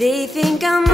They think I'm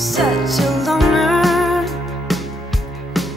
such a loner.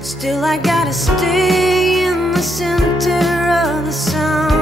Still, I gotta stay in the center of the sound.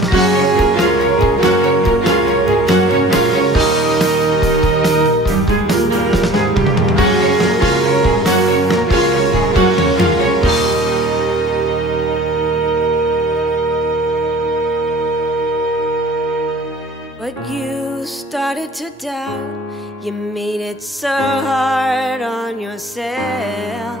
But you started to doubt. You made it so hard on yourself.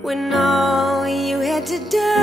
When all you had to do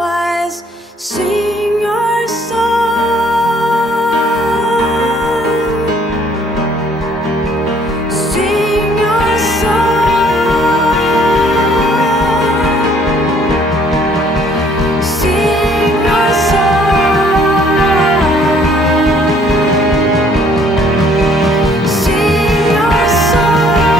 was sing your